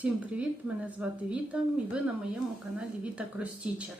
Всім привіт! Мене звати Віта і ви на моєму каналі Віта Кростічер.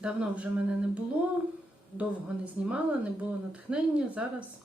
Давно вже мене не було, довго не знімала, не було натхнення. Зараз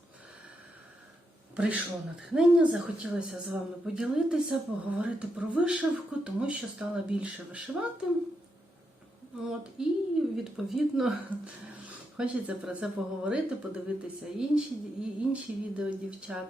прийшло натхнення, захотілося з вами поділитися, поговорити про вишивку, тому що стала більше вишивати. От, І відповідно хочеться про це поговорити, подивитися інші, інші відео дівчат.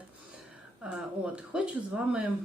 От, Хочу з вами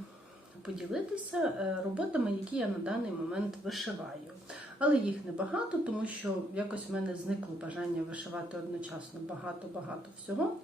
поділитися е, роботами, які я на даний момент вишиваю. Але їх небагато, тому що якось в мене зникло бажання вишивати одночасно багато-багато всього.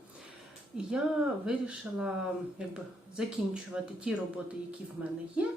І я вирішила якби, закінчувати ті роботи, які в мене є.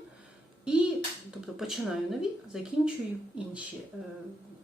І тобто починаю нові, закінчую інші. Е,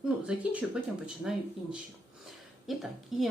Ну, закінчую, потім починаю інші. І так, і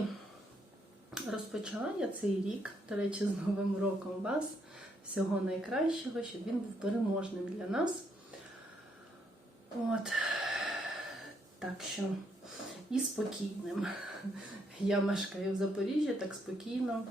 розпочала я цей рік, до речі, з Новим роком вас. Всього найкращого, щоб він був переможним для нас. От. Так що і спокійним. Я мешкаю в Запоріжжі, так спокійно.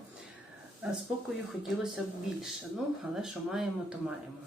Спокою хотілося б більше. Ну, але що маємо, то маємо.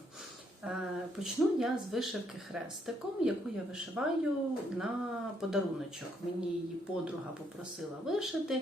Е, Почну я з вишивки хрестиком, яку я вишиваю на подаруночок. Мені її подруга попросила вишити.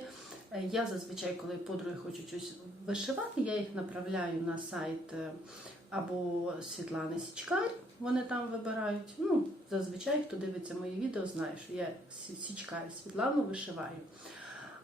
Е, Я зазвичай, коли подруги хочуть щось вишивати, я їх направляю на сайт е, або Світлани Січкар, вони там вибирають. Ну, зазвичай, хто дивиться мої відео, знає, що я Січкар Світлану вишиваю.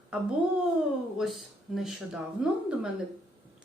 Або ось нещодавно до мене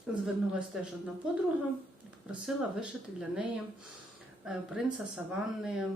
звернулася теж одна подруга просила вишити для неї принца Саванни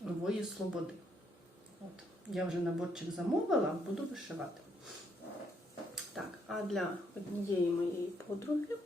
Нової Слободи. От. Я вже наборчик замовила, буду вишивати. Так, а для однієї моєї подруги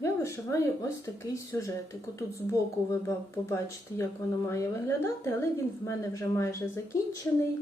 я вишиваю ось такий сюжетик. Тут збоку ви побачите, як воно має виглядати, але він в мене вже майже закінчений.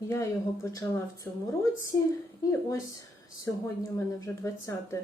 Я його почала в цьому році. І ось сьогодні в мене вже 20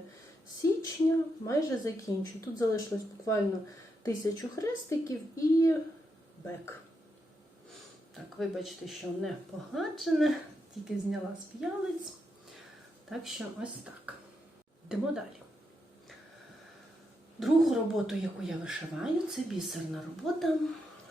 січня майже закінчую. Тут залишилось буквально тисячу хрестиків і бек. Так, вибачте, що не погаджене, тільки зняла з п'ялиць. Так що ось так. Йдемо далі. Другу роботу, яку я вишиваю, це бісерна робота.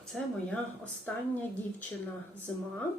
Це моя остання дівчина зима.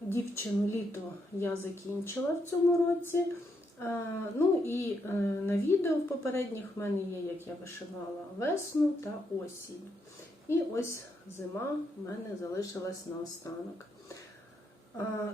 Дівчину літо я закінчила в цьому році. Ну і е, на відео в попередніх в мене є, як я вишивала весну та осінь. І ось зима в мене залишилась на останок.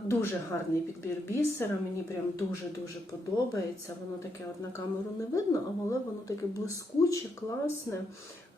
Дуже гарний підбір бісера, мені прям дуже-дуже подобається. Воно таке от на камеру не видно, але воно таке блискуче, класне,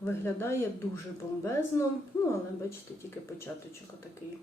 виглядає дуже бомбезно. Ну, але бачите, тільки початочок такий.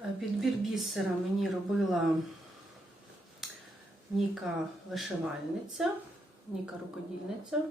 Підбір бісера мені робила Ніка вишивальниця, Ніка рукодільниця.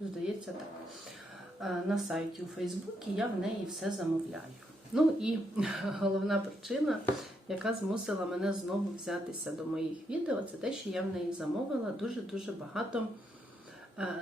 Здається, так. На сайті у Фейсбуці я в неї все замовляю. Ну і головна причина, яка змусила мене знову взятися до моїх відео, це те, що я в неї замовила дуже-дуже багато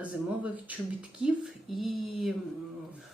зимових чобітків і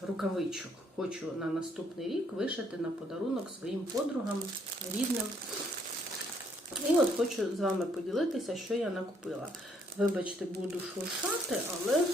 рукавичок. Хочу на наступний рік вишити на подарунок своїм подругам, рідним. І от хочу з вами поділитися, що я накупила. Вибачте, буду шуршати, але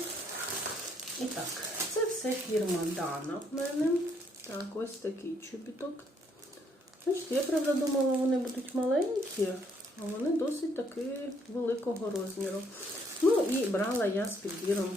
і так, це все фірма Дана в мене. Так, ось такий чобіток. Бачите, я правда думала, вони будуть маленькі, а вони досить таки великого розміру. Ну і брала я з підбіром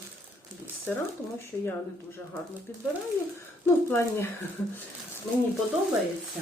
бісера, тому що я не дуже гарно підбираю. Ну, в плані мені подобається,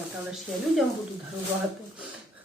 от, але ж я людям буду дарувати.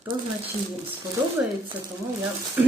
Хто значить їм сподобається, тому я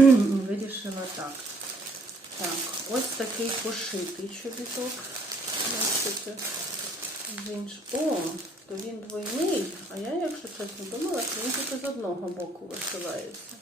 вирішила так. Так, ось такий пошитий чобіток. Бачите, О, то він двойний, а я, якщо чесно, думала, що він тільки з одного боку вишивається.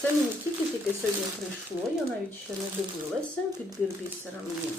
Це мені тільки-тільки сьогодні прийшло, я навіть ще не дивилася. Підбір бісера мені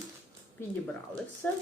підібрали все.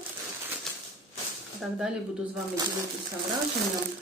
Так, далі буду з вами ділитися враженням,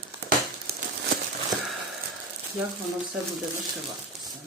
як воно все буде вишиватися.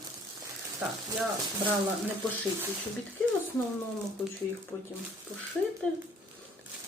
Так, я брала не пошиті чобітки в основному, хочу їх потім пошити.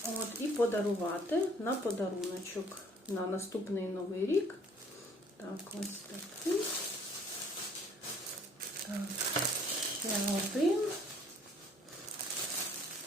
От, І подарувати на подаруночок на наступний новий рік. Так, ось такий. Ще один.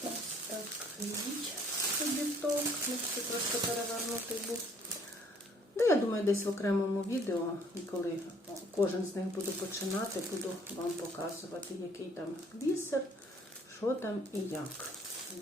Ось такий чобіток. Можете просто перевернутий був. Ну, я думаю, десь в окремому відео, і коли кожен з них буду починати, буду вам показувати, який там бісер, що там і як.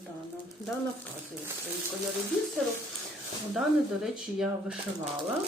Дана, Дана вказує свої кольори бісеру. У Дани, до речі, я вишивала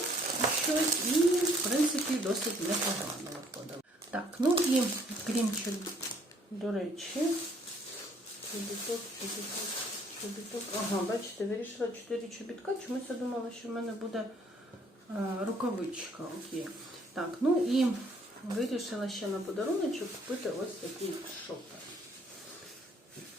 щось і, в принципі, досить непогано виходило. Так, ну і крім чоб... до речі, чобіток, чобіток, чобіток. Ага, бачите, вирішила 4 чобітка. Чомусь я думала, що в мене буде е, рукавичка. Окей. Так, ну і вирішила ще на подаруночок купити ось такий шопер.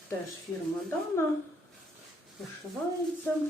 Теж фірма Дана. Вишивається.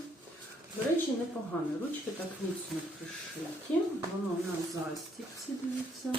До речі, непогано. Ручки так міцно пришиті. Воно на застібці, дивіться.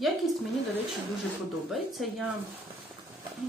Якість мені, до речі, дуже подобається. Я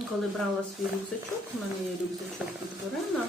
коли брала свій рюкзачок, у мене є рюкзачок від Борена,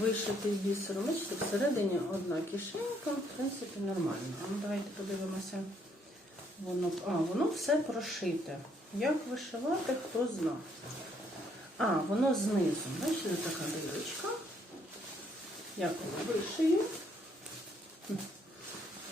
вишитий з бісером. Всередині одна кишенька, в принципі, нормально. Ну, давайте подивимося. Воно, а, воно все прошите. Як вишивати, хто зна. А, воно знизу. Бачите, така дирочка. Я коли вишию.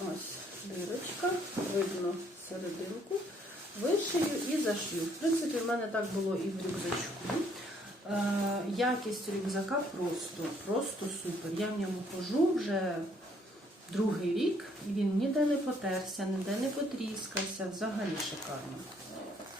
Ось дирочка, видно серединку. Вишию і зашью. В принципі, в мене так було і в рюкзачку. Е, якість рюкзака просто, просто супер. Я в ньому хожу вже другий рік, і він ніде не потерся, ніде не потріскався. Взагалі шикарно.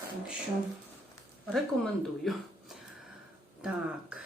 Так що рекомендую. Так,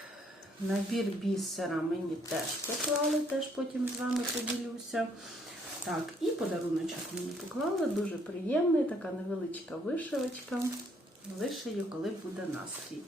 набір бісера мені теж поклали, теж потім з вами поділюся. Так, і подаруночок мені поклали, дуже приємний, така невеличка вишивочка. Вишию, коли буде настрій.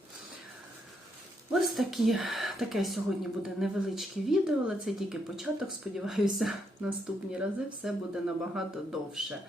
Ось такі, таке сьогодні буде невеличке відео, але це тільки початок. Сподіваюся, наступні рази все буде набагато довше.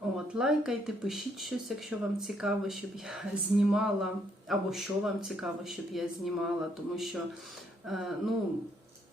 От, лайкайте, пишіть щось, якщо вам цікаво, щоб я знімала, або що вам цікаво, щоб я знімала, тому що, е, ну,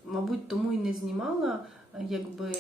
мабуть, тому і не знімала, якби,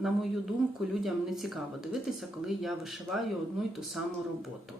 на мою думку, людям не цікаво дивитися, коли я вишиваю одну і ту саму роботу.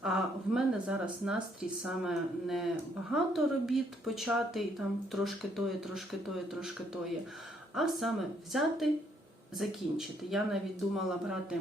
А в мене зараз настрій саме не багато робіт почати, і там трошки тоє, трошки тоє, трошки тоє, а саме взяти, закінчити. Я навіть думала брати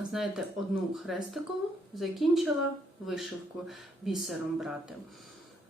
знаєте, одну хрестикову, закінчила вишивку бісером брати.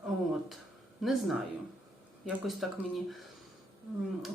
От, не знаю. Якось так мені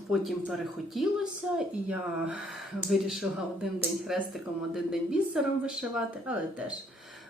потім перехотілося, і я вирішила один день хрестиком, один день бісером вишивати, але теж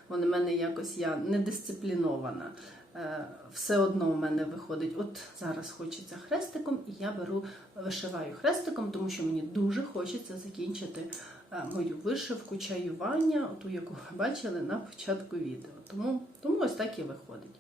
вони мене якось я недисциплінована. Е, Все одно у мене виходить. От зараз хочеться хрестиком, і я беру, вишиваю хрестиком, тому що мені дуже хочеться закінчити е, мою вишивку, чаювання, ту, яку ви бачили на початку відео. Тому, тому ось так і виходить.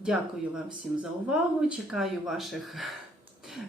Дякую вам всім за увагу. Чекаю ваших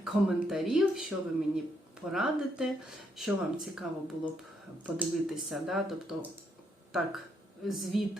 коментарів, що ви мені порадите, що вам цікаво було б подивитися. Да? Тобто, так, звіт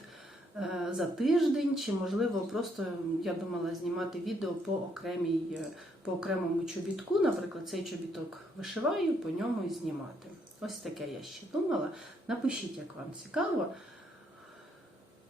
е, за тиждень, чи, можливо, просто я думала знімати відео по окремій, е, по окремому чобітку. Наприклад, цей чобіток вишиваю, по ньому і знімати. Ось таке я ще думала. Напишіть, як вам цікаво.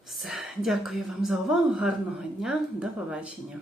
Все, дякую вам за увагу, гарного дня, до побачення.